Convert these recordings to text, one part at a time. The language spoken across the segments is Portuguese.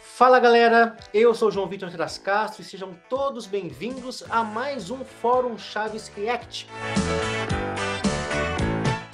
Fala galera, eu sou o João Vitor Tras Castro e sejam todos bem-vindos a mais um Fórum Chaves React.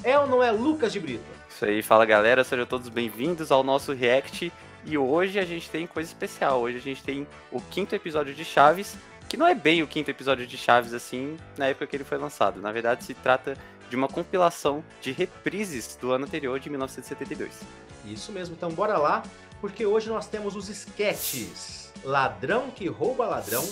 É ou não é Lucas de Brito? Isso aí, fala galera, sejam todos bem-vindos ao nosso React. E hoje a gente tem coisa especial. Hoje a gente tem o quinto episódio de Chaves, que não é bem o quinto episódio de Chaves assim, na época que ele foi lançado. Na verdade, se trata de uma compilação de reprises do ano anterior, de 1972. Isso mesmo, então bora lá, porque hoje nós temos os sketches Ladrão que rouba ladrão,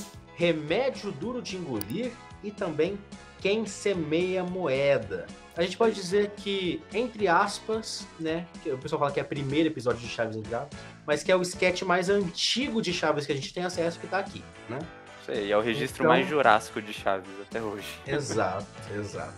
Remédio duro de engolir e também Quem semeia moeda. A gente pode dizer que, entre aspas, né, o pessoal fala que é o primeiro episódio de Chaves entre aspas, mas que é o sketch mais antigo de Chaves que a gente tem acesso que tá aqui, né? Isso aí, é o registro Então- mais jurássico de Chaves até hoje. Exato, exato.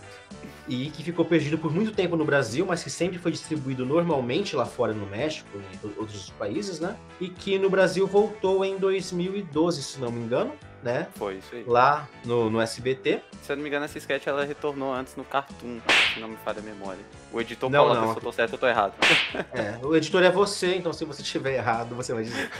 E que ficou perdido por muito tempo no Brasil, mas que sempre foi distribuído normalmente lá fora no México e em outros países, né? E que no Brasil voltou em 2012, se não me engano, né? Foi isso aí. Lá no, no SBT. Se eu não me engano, essa sketch ela retornou antes no Cartoon, se não me falha a memória. O editor Não, coloca não. se eu tô certo ou tô errado. É, o editor é você, então se você estiver errado, você vai dizer.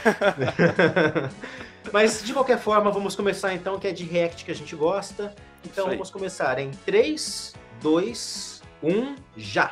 Mas de qualquer forma, vamos começar então, que é de React que a gente gosta. Então vamos começar em 3, 2, 1, já!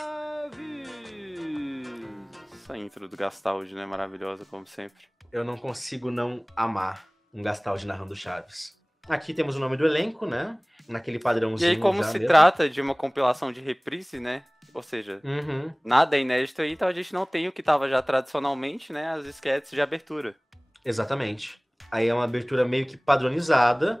Essa intro do Gastaldi, né? Maravilhosa, como sempre. Eu não consigo não amar um Gastaldi narrando Chaves. Aqui temos o nome do elenco, né? Naquele E padrãozinho. aí, como já se mesmo. trata de uma compilação de reprise, né? Ou seja, Uhum, nada é inédito aí, então a gente não tem o que tava já tradicionalmente, né? As sketches de abertura. exatamente. Aí é uma abertura meio que padronizada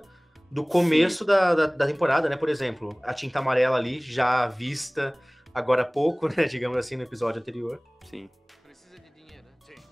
do começo da, da, da temporada, né? Por exemplo, a tinta amarela ali, já vista agora há pouco, né? Digamos assim, no episódio anterior. Sim. Precisa de dinheiro, né? Sim.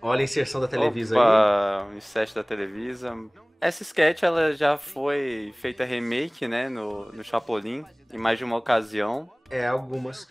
Olha a inserção da Televisa aí. Opa, um set da Televisa. Essa sketch ela já foi feita remake, né, no, no Chapolin, em mais de uma ocasião. É, algumas.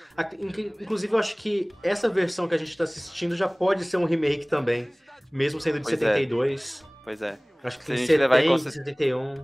Inclusive, eu acho que essa versão que a gente tá assistindo já pode ser um remake também. Mesmo sendo de Pois é. 72. Pois é. Acho que Se a tem gente levar em 70, considera- 71.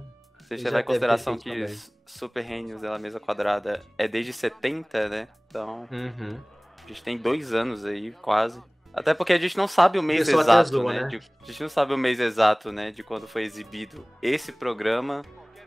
Se a gente levar em consideração que também. Super Genius, ela mesa quadrada, é desde 70, né? Então, Uhum. a gente tem dois anos aí, quase. Até porque a gente não sabe o mês exato, zoa, né? né? de- a gente não sabe o mês exato, né? De quando foi exibido esse programa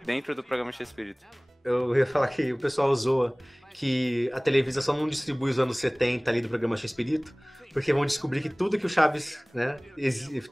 dentro do programa X-Espírito. Eu ia falar que o pessoal zoa que a Televisa só não distribui os anos 70 ali do programa X-Espírito, porque vão descobrir que tudo que o Chaves né,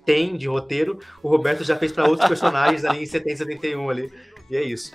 tem de roteiro, o Roberto já fez para outros personagens ali em 70 e 71 ali. E é isso.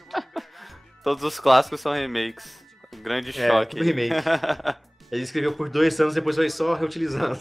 Todos os clássicos são remakes. Um grande É, choque. tudo remake. Ele escreveu por dois anos, depois foi só reutilizando.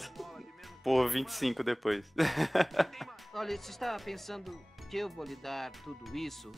Por 25 depois. Olha, você está pensando que eu vou lhe dar tudo isso?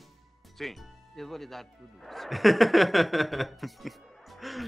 Sim. Eu vou lhe dar tudo isso.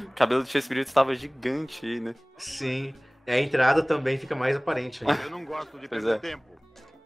O cabelo do X-Espírito estava gigante aí, né? Sim. E a entrada também fica mais aparente. né? Eu não gosto de perder é. tempo.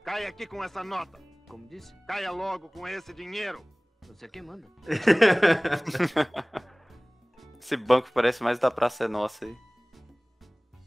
Caia aqui com essa nota. Como disse, Caia logo com esse dinheiro. você é quem manda. Esse banco parece mais da Praça é Nossa aí.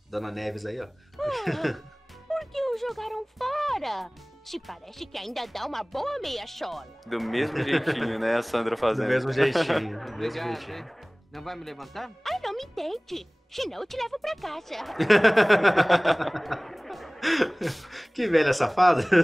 Dona Neves aí, ó. Por que o jogaram fora? Te parece que ainda dá uma boa meia chola. Do mesmo jeitinho, né? A Sandra Do fazendo. mesmo jeitinho. Do mesmo Obrigado, jeitinho. hein? Não vai me levantar? Ai, não me tente. Senão eu te levo pra casa. que velha safada.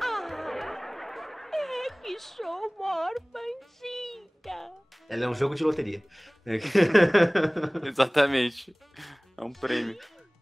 Ah, é que sou uma orfanzinha. Ela é um jogo de loteria. Exatamente. É um prêmio.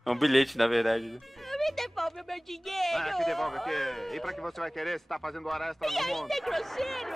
É um bilhete, na verdade. né? Me devolve o meu dinheiro. Ah, que devolve aqui. E pra que você vai querer se tá fazendo hora extra no mundo? É grosseiro.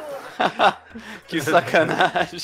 Que sacanagem.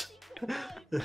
O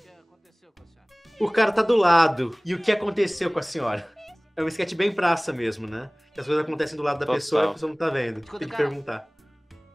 que aconteceu com a senhora? O cara tá do lado. E o que aconteceu com a senhora? É um sketch bem praça mesmo, né? Que as coisas acontecem do lado da Total. pessoa e a pessoa não tá vendo. Escuta, Tem que cara. perguntar.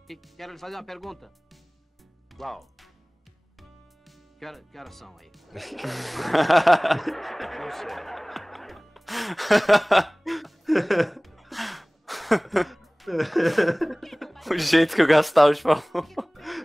Que- Quero lhe fazer uma pergunta. Qual? Que, hora, que horas são aí? Não sei. o jeito que o Gastaldi falou.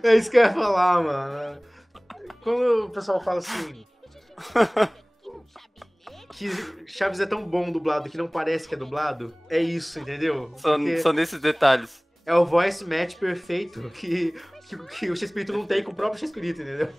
É isso que eu ia falar, mano. Quando o pessoal fala assim, que Chaves é tão bom dublado que não parece que é dublado, é isso, entendeu? São, são nesses detalhes. é o voice match perfeito que que, que o X-Espírito não tem com o próprio X-Espírito, entendeu?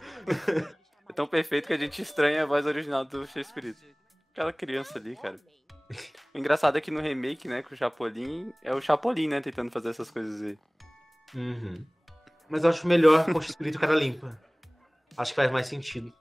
É tão perfeito que a gente estranha a voz original do X-Espírito. Aquela criança ali, cara. O engraçado é que no remake, né, com o Chapolin, é o Chapolin, né, tentando fazer essas coisas aí. Uhum. Mas eu acho melhor com o X-Espírito cara limpa. Acho que faz mais sentido.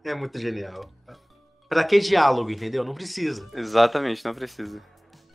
É muito genial. Pra que diálogo, entendeu? Não precisa. Exatamente, não precisa.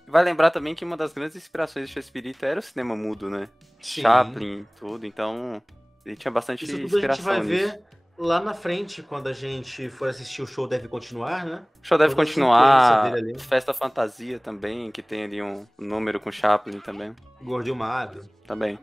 Vai lembrar também que uma das grandes inspirações de Espírito era o cinema mudo, né? Sim. Chaplin, tudo. Então, ele tinha bastante Isso tudo a gente inspiração vai nisso. ver lá na frente, quando a gente for assistir o show Deve Continuar, né? O show deve toda continuar. Festa Fantasia também, que tem ali um número com Chaplin também. Gordo e o Magro. Também.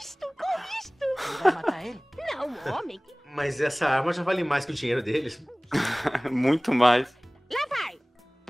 Isto, com isto. Você vai matar ele? Não, homem. Mas essa arma já vale mais que o dinheiro deles. Muito mais. Lá vai.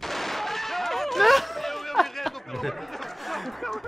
Eu, eu me rendo, pelo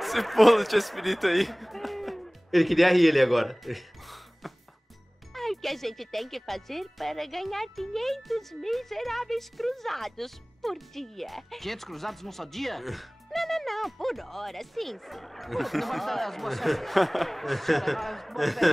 Esse pulo de espírito aí. Ele queria rir ele agora. Ai, o que a gente tem que fazer para ganhar 500 miseráveis cruzados por dia? 500 cruzados num só dia? Não, por hora, sim, sim. Não dar as boas festas.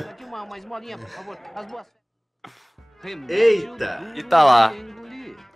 Aqui uma, uma esmolinha, por favor. As boas Eita! E tá lá.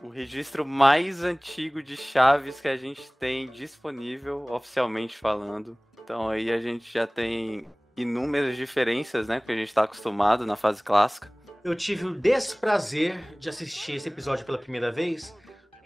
O registro mais antigo de chaves que a gente tem disponível, oficialmente falando. Então aí a gente já tem inúmeras diferenças, né? Que a gente tá acostumado na fase clássica. Eu tive o desprazer de assistir esse episódio pela primeira vez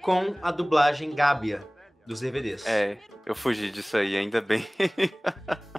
com a dublagem Gábia dos DVDs. É, eu fugi disso aí, ainda bem.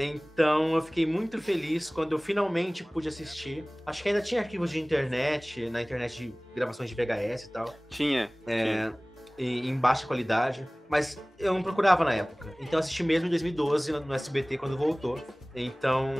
Então eu fiquei muito feliz quando eu finalmente pude assistir. Acho que ainda tinha arquivos de internet, na internet de gravações de VHS e tal, Tinha. é, em, em baixa qualidade, mas eu não procurava na época. Então eu assisti mesmo em 2012 no no SBT quando voltou. Então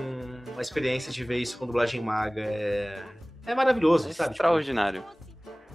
a experiência de ver isso com dublagem maga é, é maravilhoso, É sabe? Extraordinário.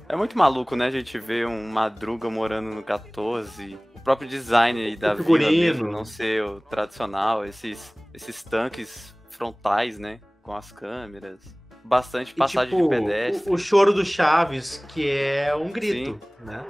É muito maluco, né? A gente vê um Madruga morando no 14. O próprio design aí da O vila figurino. mesmo não ser o tradicional. Esses, esses tanques frontais, né? Com as câmeras. Bastante e, passagem tipo, de pedestre. O, o choro do Chaves, que é um grito, né?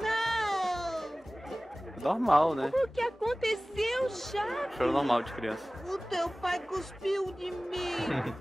Normal, né? O que aconteceu, Chaves? Choro normal de criança. O teu pai cuspiu de mim.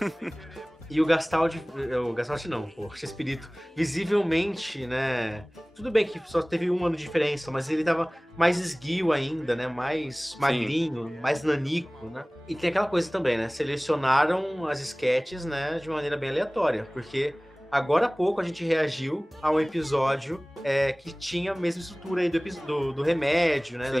E o Gastaldi, o Gastaldi não, o Espírito, visivelmente, né? Tudo bem que só teve um ano de diferença, mas ele tava mais esguio ainda, né? Mais magrinho, mais nanico, né? E tem aquela coisa também, né? Selecionaram as sketches, né, de maneira bem aleatória, porque agora há pouco a gente reagiu a um episódio é, que tinha a mesma estrutura aí do, do, do remédio, né? Da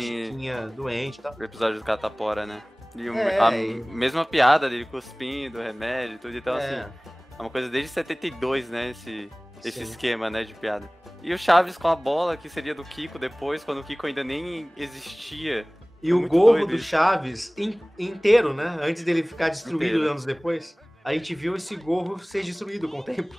Sim. Chiquinha doente e tal. O episódio do Catapora, né? E o- É, a e- mesma piada dele cuspindo, remédio e tudo. Então, É. assim, é uma coisa desde 72, né? Esse, esse Sim. esquema, né, de piada. E o Chaves com a bola, que seria do Kiko depois, quando o Kiko ainda nem existia. E É o gorro do isso. Chaves in- inteiro, né? Antes dele ficar destruído Inteiro. anos depois. A gente viu esse gorro ser destruído com o tempo.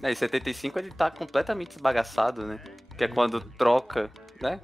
Né, em 75 ele tá completamente esbagaçado, né? Que é quando troca, né?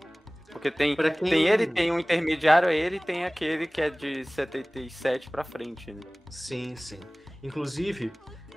Porque tem, quem... tem ele, tem um intermediário a ele e tem aquele que é de 77 pra frente, né? Sim, sim. Inclusive,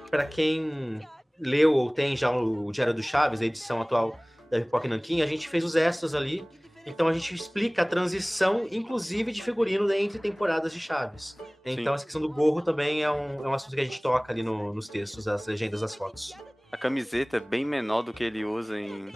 pra quem leu ou tem já o Diário do Chaves, a edição atual da Pipoca Nanquim, a gente fez os extras ali. Então a gente explica a transição, inclusive de figurino entre temporadas de Chaves. Então Sim. essa questão do gorro também é um, é um assunto que a gente toca ali no- nos textos, as legendas das fotos. A camiseta é bem menor do que ele usa em,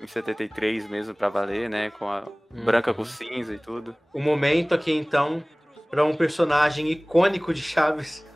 em 73 mesmo pra valer, né? Com a branca com cinza e tudo. O momento aqui, então, para um personagem icônico de Chaves,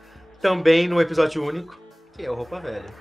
também num episódio único, que é o Roupa Velha.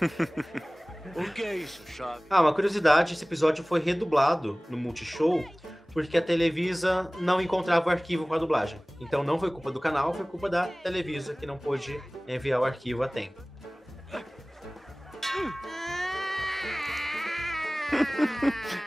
O que é isso, Chaves? Ah, uma curiosidade, esse episódio foi redublado no Multishow porque a Televisa não encontrava o arquivo com a dublagem. Então não foi culpa do canal, foi culpa da Televisa que não pôde enviar o arquivo a tempo.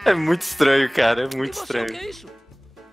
É muito estranho, cara. É muito e você, estranho. o que é isso?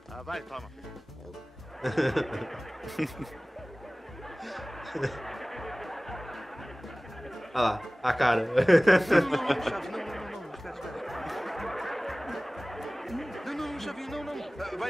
Ah, vai, toma. Olha lá, a cara.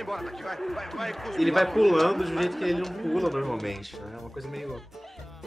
Vai embora daqui, vai, vai, vai. cuspir Ele vai pulando de um jeito que ele não pula normalmente, né? É uma coisa meio.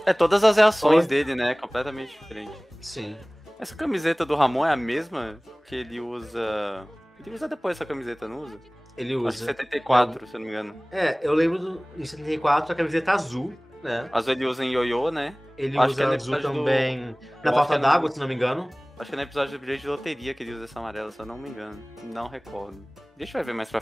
É todas as reações Oi. dele, né? Completamente diferente. Sim. Essa camiseta do Ramon é a mesma que ele usa. Ele usa depois essa camiseta, não usa? Ele Acho que usa. 74, se eu não me engano. É, eu lembro do, em 74 a camiseta azul, né? Mas ele usa em ioiô, né? Ele Acho que é usa no azul do- também Eu na acho que pauta é no- d'água, se não me engano. Acho que é no episódio do bilhete de loteria que ele usa essa amarela, se eu não me engano. Não recordo. Deixa eu ver mais pra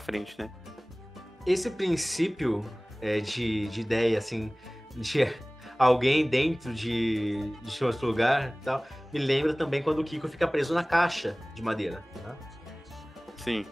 frente, né? Esse princípio é, de, de ideia, assim, de alguém dentro de, de outro lugar e tal, me lembra também quando o Kiko fica preso na caixa de madeira. Né? Sim.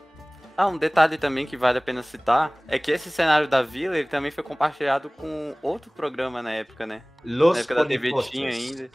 Ah, um detalhe também que vale a pena citar é que esse cenário da vila ele também foi compartilhado com outro programa na época, né? Los na época da TV tinha ainda.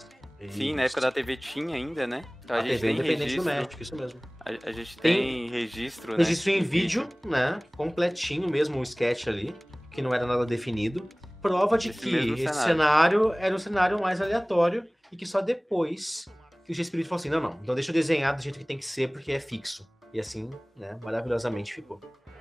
Sim, na época da TV tinha ainda, né? Então A a gente TV tem Independente registro. do México, isso mesmo. A, a gente Tem tem, registro, né? Registro em vídeo, né? Completinho mesmo o sketch ali, que não era nada definido. Prova de Esse que esse cenário. cenário era um cenário mais aleatório e que só depois que o Espírito falou assim: não, não, então deixa eu desenhar do jeito que tem que ser porque é fixo. E assim, né, maravilhosamente ficou.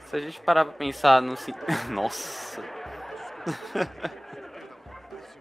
Se a gente parar pra pensar no. Nossa!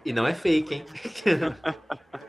E não é fake, hein?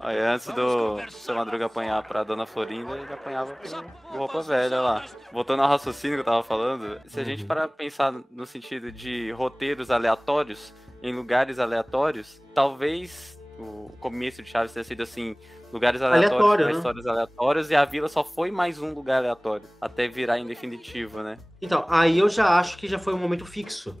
Olha, antes do seu Madruga apanhar pra Dona Florinda, ele apanhava com roupa velha lá. Voltando ao raciocínio que eu tava falando, se a gente Uhum. parar pra pensar no sentido de roteiros aleatórios, em lugares aleatórios, talvez o começo de Chaves tenha sido assim, lugares aleatórios Aleatório, né? histórias aleatórias, e a vila só foi mais um lugar aleatório, até virar em definitivo, né? Então, aí eu já acho que já foi um momento fixo,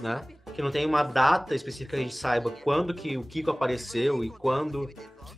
né? Que não tem uma data específica que a gente saiba quando que o Kiko apareceu e quando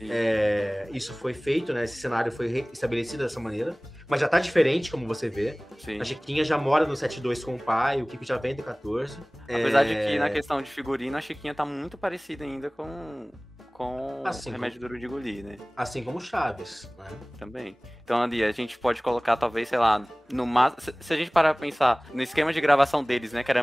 é, isso foi feito, né? Esse cenário foi estabelecido dessa maneira. Mas já tá diferente, como você vê. sim. A Chiquinha já mora no 7.2 com o pai, o Kiko já vem do 14. Apesar de É, que na questão de figurino, a Chiquinha tá muito parecida ainda com, com Assim, remédio duro de engolir, né? Assim como Chaves, né? Também. Então ali a gente pode colocar, talvez, sei lá, no máximo. Se, a gente parar pra pensar no esquema de gravação deles, né? Que era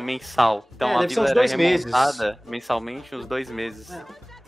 mensal. Então É, a uns era dois meses. remontada mensalmente, uns dois meses. É.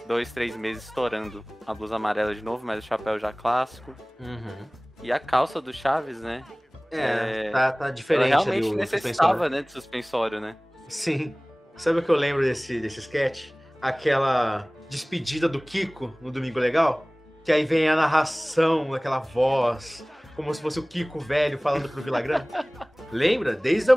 Dois, três meses estourando. A blusa amarela de novo, mas o chapéu já clássico. Uhum. E a calça do Chaves, né? É, É, tá, tá Ela diferente realmente ali o necessitava, né, de suspensório, né? Sim. Sabe o que eu lembro desse, desse sketch? Aquela despedida do Kiko no Domingo Legal? Que aí vem a narração, aquela voz, como se fosse o Kiko velho falando pro Vilagrã. Lembra? Desde a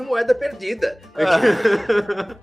moeda perdida.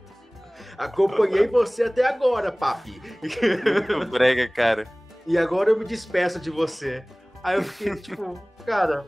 Acompanhei você até agora, papi. Muito brega, cara. E agora eu me despeço de você. Aí eu fiquei tipo, cara,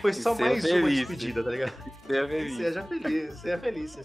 foi só Seja mais uma feliz. despedida, tá ligado? Haver isso. Seja feliz, seja feliz.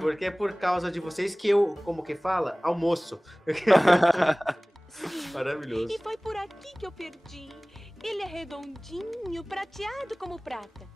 Porque é por causa de vocês que eu, como que fala? Almoço. Sim. Maravilhoso. E foi por aqui que eu perdi. Ele é redondinho, prateado como prata.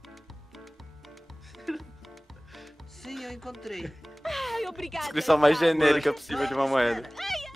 Sim, eu encontrei. Ai, obrigada. Descrição mais genérica possível de uma moeda.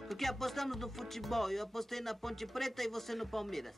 Porque apostamos no futebol. Eu apostei na Ponte Preta e você no Palmeiras.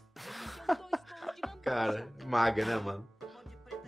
Cara, maga, né, mano?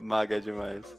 Maga demais.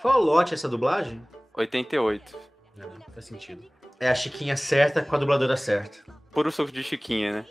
Qual lote essa dublagem? 88. Não, faz sentido. É a Chiquinha certa com a dubladora certa. Puro suco de Chiquinha, né?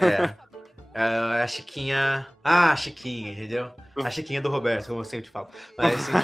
É. É a Chiquinha. Ah, a Chiquinha, entendeu? A Chiquinha do Roberto, como eu sempre falo. Mas.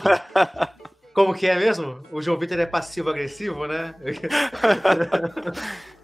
Como que é mesmo? O João Vitor é passivo-agressivo, né?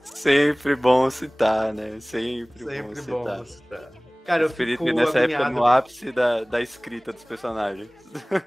Sempre bom citar, né? Sempre, Sempre bom bom. citar. citar. Cara, eu O Felipe fico nessa época agoniado. no ápice da, da escrita dos personagens.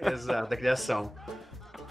Exato, da criação.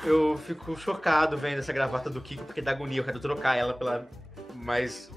Eu fico chocado vendo essa gravata do Kiko, porque dá agonia, eu quero trocar ela pela mais.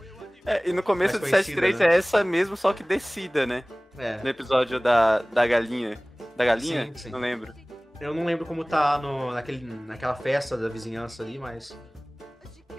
É, e no começo do conhecida, 7.3 né? é essa mesmo, só que descida, né? É. No episódio da, da galinha. Da galinha? Sim, sim. Não lembro. Eu não lembro como tá no, naquele, naquela festa da vizinhança ali, mas.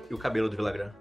E o cabelo do Villagrán.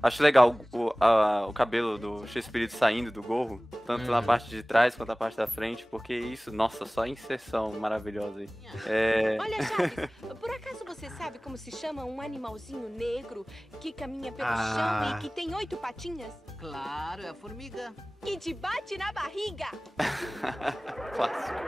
Acho legal o, a- o cabelo do X-Espírito saindo do gorro, tanto na Uhum. parte de trás quanto na parte da frente, porque isso, nossa, só inserção maravilhosa aí. É, Olha, Chaves, por acaso você sabe como se chama um animalzinho negro que caminha pelo Ah. chão e que tem oito patinhas? Claro, é a formiga. E te bate na barriga? clássico.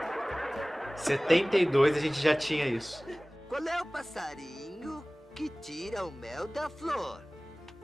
72 a gente já tinha isso. Qual é o passarinho que tira o mel da flor?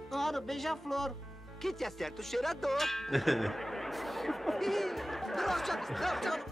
Claro, beija-flor. que te acerta o cheirador.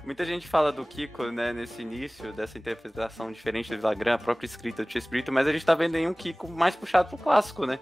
Muita gente fala do Kiko, né, nesse início, dessa interpretação diferente do Villagrán, a própria escrita do Chespirito, mas a gente tá vendo aí um Kiko mais puxado pro clássico, né?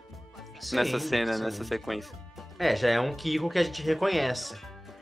nessa Sim, cena, sim. nessa sequência. É, já é um Kiko que a gente reconhece.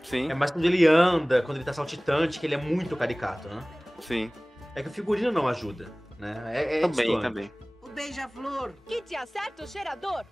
Sim, É mais quando ele anda, quando ele tá saltitante, que ele é muito caricato, né? sim. É que o figurino não ajuda, né? É, é Também, também. Beija-flor. Que te acerta o cheirador.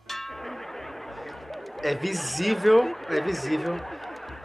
É visível, é visível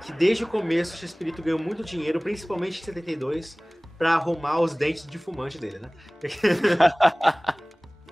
que desde o começo o X-Espírito ganhou muito dinheiro, principalmente em 72, pra arrumar os dentes de fumante dele, né?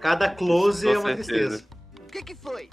Cada close Com é uma certeza. tristeza. O que que foi?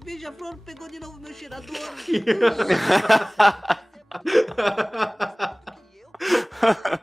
O beija-flor pegou de novo meu cheirador.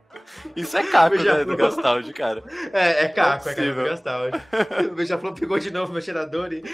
Isso é caco, né, do Gastaldi, cara. É, é caco, é caco possível. de gastar hoje. O Beija-Flor pegou de novo meu cheirador e.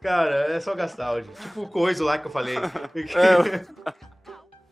Cara, é só gastar hoje. Tipo o coisa lá que eu falei. É.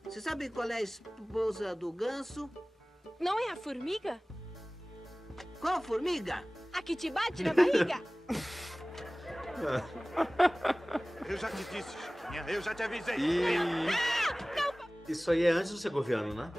Você sabe qual é a esposa do ganso? Não é a formiga? Qual formiga? A que te bate na barriga? Eu já te disse, Chiquinha. Eu já te avisei. E Isso aí é antes do Segoviano, né?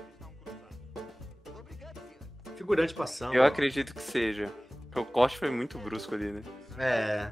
Figurante passando. eu acredito que seja. Porque o corte foi muito brusco ali, né? É.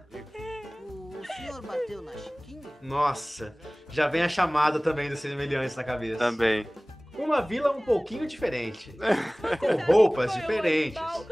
O senhor bateu na Chiquinha? Nossa. Já vem a chamada também dos semelhantes na cabeça. Também. Uma vila um pouquinho diferente. com roupas Foi diferentes. animal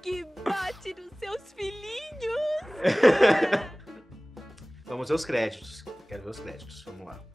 Que bate nos seus filhinhos. Vamos ver os créditos. Quero ver os créditos. Vamos lá.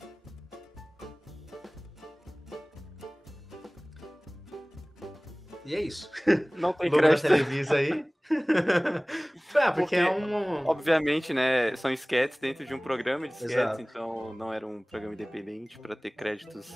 E é isso. Não tem crédito. Televisa aí. é, porque, Porque, é um. Obviamente, né? São sketches dentro de um programa de sketches, Exato. então não era um programa independente pra ter créditos.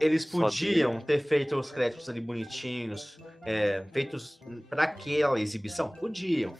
Eles podiam ter feito os créditos ali bonitinhos, é, feitos pra aquela exibição? Podiam.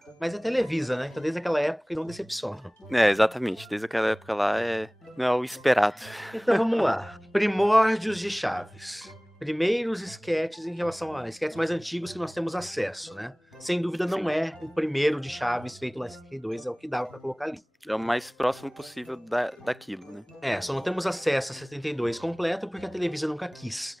Mas é Televisa, né? Então desde aquela época não decepcionam. É, exatamente. Desde aquela época lá é não é o esperado. Então vamos lá. Primórdios de Chaves. Primeiros sketches em relação a sketches mais antigos que nós temos acesso, né? Sem dúvida não Sim. é o primeiro de Chaves feito lá em 72, é o que dava pra colocar ali. É o mais próximo possível da, daquilo, né? É, só não temos acesso a 72 completo porque a Televisa nunca quis.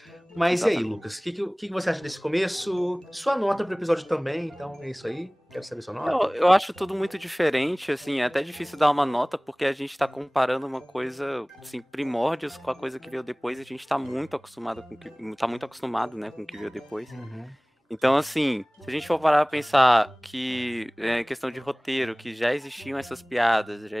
Mas e aí, Exatamente. Lucas? O que, que, o que você acha desse começo? Sua nota pro episódio também, então é isso aí. Quero saber sua nota. Eu, eu acho tudo muito diferente, assim, é até difícil dar uma nota, porque a gente tá comparando uma coisa, assim, primórdios com a coisa que veio depois, e a gente tá muito acostumado com o que. tá muito acostumado, né, com o que veio depois. Uhum. Então, assim, se a gente for parar pra pensar que é questão de roteiro, que já existiam essas piadas, já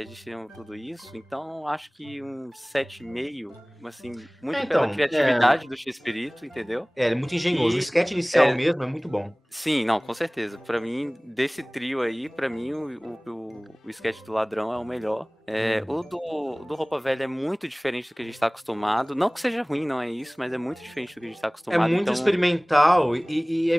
existiam tudo isso, então acho que um 7,5, assim, muito É, pela então, criatividade do X-Espírito, entendeu? É, ele é muito engenhoso. E- O sketch inicial é- mesmo é muito bom. Sim, não, com certeza. Pra mim, desse trio aí, pra mim, o, o, o, sketch do ladrão é o melhor. É, Uhum. O do, do Roupa Velha é muito diferente do que a gente tá acostumado. Não que seja ruim, não é isso, mas é muito diferente do que a gente tá É acostumado. muito então... experimental e, e é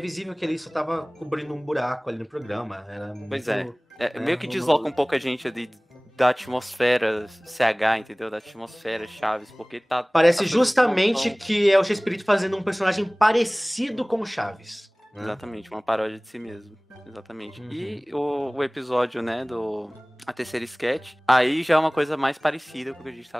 visível que ele só tava cobrindo um buraco ali no programa. Era Pois muito- é. É, É, meio que desloca um pouco a gente ali da atmosfera CH, entendeu? Da atmosfera Chaves, porque tá. Parece tá justamente que é o X-Espírito fazendo um personagem parecido com o Chaves. Né? Exatamente, uma paródia de si mesmo. Exatamente. Uhum. E o, o episódio, né, do. A terceira sketch, aí já é uma coisa mais parecida com o que a gente tá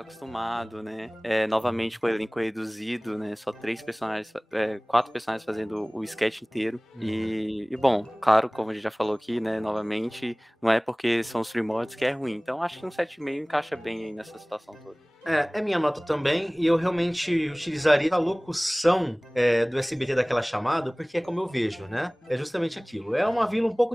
acostumado, né? É, novamente com o elenco reduzido, né? Só três personagens, é, quatro personagens fazendo o sketch inteiro. Uhum. E, e, bom, claro, como a gente já falou aqui, né, novamente, não é porque são os primórdios que é ruim. Então acho que um 7,5 encaixa bem aí nessa situação toda. É, é minha nota também, e eu realmente utilizaria a locução é, do SBT daquela chamada, porque é como eu vejo, né? É justamente aquilo. É uma vila um pouco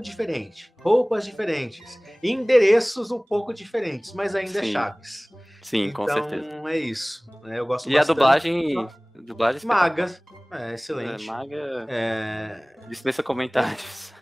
diferente, roupas diferentes, endereços um pouco diferentes, mas ainda é Sim, Chaves. Sim, com então, certeza. é isso. né? Eu gosto E a bastante. dublagem. a dublagem Maga. É, É, excelente. Maga É, dispensa comentários.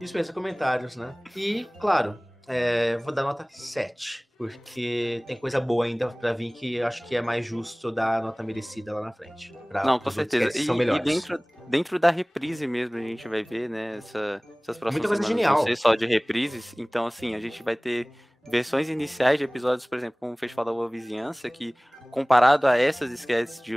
dispensa comentários, né? E, claro, é, vou dar nota 7, porque tem coisa boa ainda pra vir que eu acho que é mais justo dar a nota merecida lá na frente. Não, com certeza. E, são e dentro, dentro da reprise mesmo, a gente vai ver, né, essa- essas próximas Muita coisa semanas genial. só de reprises. Então, assim, a gente vai ter versões iniciais de episódios, por exemplo, como o Festival da Boa Vizinhança, que comparado a essas sketches de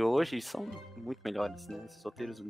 hoje, são muito melhores, né? Esses roteiros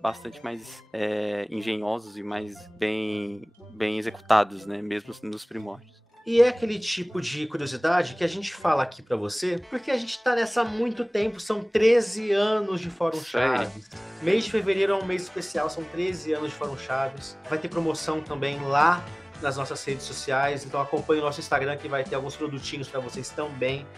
bastante mais é, engenhosos e mais bem, bem executados, né? Mesmo nos primórdios. E é aquele tipo de curiosidade que a gente fala aqui pra você, porque a gente tá nessa há muito tempo, são 13 anos de Fórum. Chaves. Mês de fevereiro é um mês especial, são 13 anos de Fórum Chaves. Vai ter promoção também lá nas nossas redes sociais, então acompanhe o nosso Instagram que vai ter alguns produtinhos pra vocês também,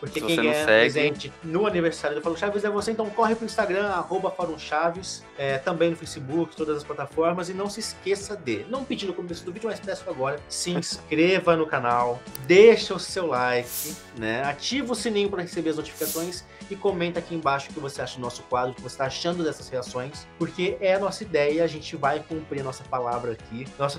porque Se quem ganha segue- presente no aniversário do Fórum Chaves é você, então corre pro Instagram, arroba Fórum Chaves, é, também no Facebook, todas as plataformas, e não se esqueça de, não pedi no começo do vídeo, mas peço agora, se inscreva no canal, deixa o seu like, né? Ativa o sininho para receber as notificações e comenta aqui embaixo o que você acha do nosso quadro, o que você está achando dessas reações, porque é a nossa ideia, a gente vai cumprir a nossa palavra aqui. Nossa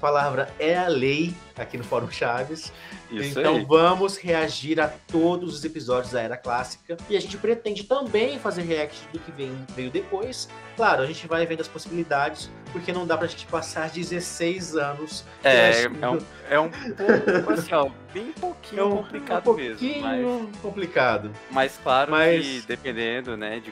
palavra é a lei aqui no Fórum Chaves. Isso então aí. vamos reagir a todos os episódios da Era Clássica. E a gente pretende também fazer react do que vem, veio depois. Claro, a gente vai vendo as possibilidades, porque não dá pra gente passar 16 anos. É, é um, é um pouco, assim, ó, bem pouquinho É um, complicado um mesmo. pouquinho Mas, complicado. mas claro Mas- que dependendo, né, de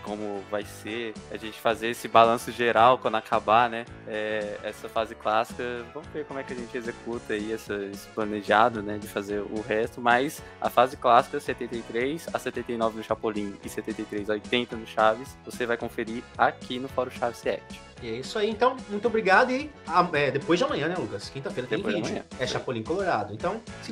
como vai ser, a gente fazer esse balanço geral quando acabar, né, é, essa fase clássica, vamos ver como é que a gente executa aí essa, esse planejado, né, de fazer o resto, mas a fase clássica 73, a 79 no Chapolin e 73 a 80 no Chaves, você vai conferir aqui no Fórum Chaves React. E é isso aí, então. Muito obrigado. E ah, é, depois de amanhã, né, Lucas? Quinta-feira tem Depois de vídeo. É Chapolin Colorado. Então, se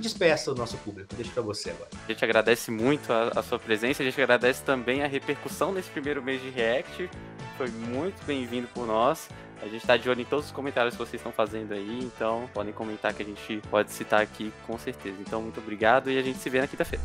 despeça do nosso público. Deixa pra você agora. A gente agradece muito a, a sua presença, a gente agradece também a repercussão nesse primeiro mês de React. Foi muito bem-vindo por nós. A gente tá de olho em todos os comentários que vocês estão fazendo aí, então podem comentar que a gente pode citar aqui com certeza. Então, muito obrigado e a gente se vê na quinta-feira.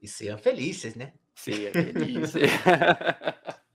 E sejam felizes, né? É isso.